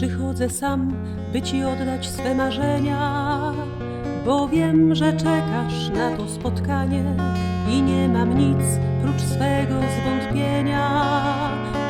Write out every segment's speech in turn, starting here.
Przychodzę sam, by ci oddać swe marzenia, bo wiem, że czekasz na to spotkanie i nie mam nic prócz swego zwątpienia.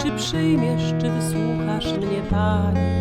Czy przyjmiesz, czy wysłuchasz mnie, Panie?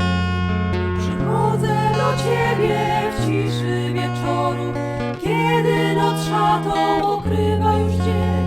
Przychodzę do Ciebie w ciszy wieczoru, kiedy noc szatą okrywa już dzień.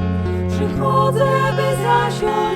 Przychodzę, by zasiąść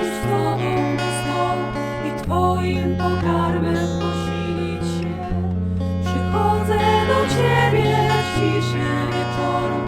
i Twoim pokarmem posilić się. Przychodzę do Ciebie w ciszy wieczoru,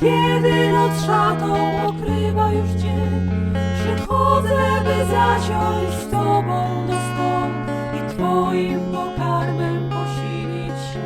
kiedy noc szatą okrywa już dzień. Przychodzę, by zasiąść z Tobą do stołu i Twoim pokarmem posilić się.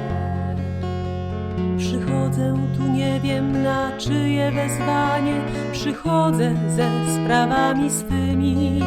Przychodzę tu nie wiem na czyje wezwanie, przychodzę ze sprawami swymi.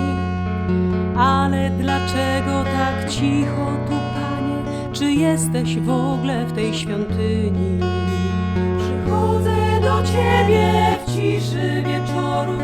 Ale dlaczego tak cicho tu, Panie? Czy jesteś w ogóle w tej świątyni? Przychodzę do Ciebie w ciszy wieczoru,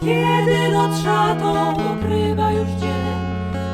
kiedy noc szatą okrywa już dzień.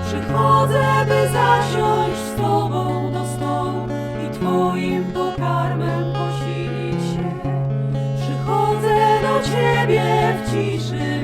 Przychodzę, by zasiąść z Tobą do stołu i Twoim pokarmem posilić się. Przychodzę do Ciebie w ciszy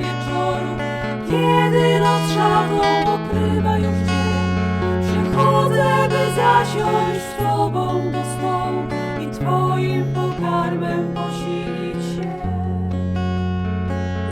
zasiąść z Tobą do stołu i Twoim pokarmem posilić się.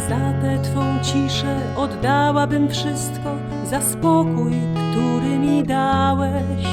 Za tę Twą ciszę oddałabym wszystko, za spokój, który mi dałeś,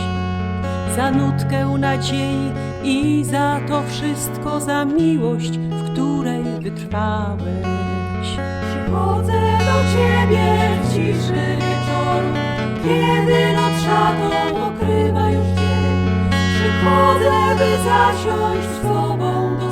za nutkę nadziei i za to wszystko, za miłość, w której wytrwałeś. Przychodzę do Ciebie w ciszy wieczoru, kiedy noc szatą. By zasiąść z Tobą do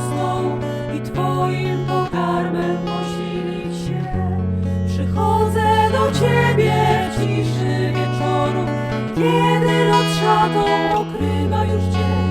i Twoim pokarmem posilić się. Przychodzę do Ciebie w ciszy wieczoru, kiedy noc szatą okrywa już dzień.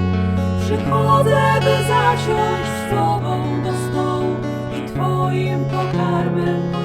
Przychodzę, by zasiąść z Tobą do stołu i Twoim pokarmem posilić